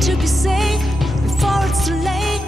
to be safe before it's too late.